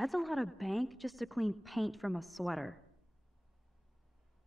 That's a lot of bank just to clean paint from a sweater.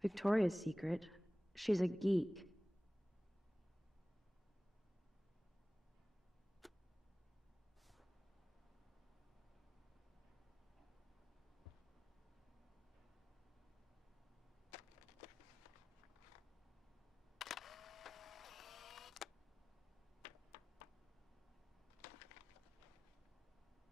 Victoria's secret. She's a geek.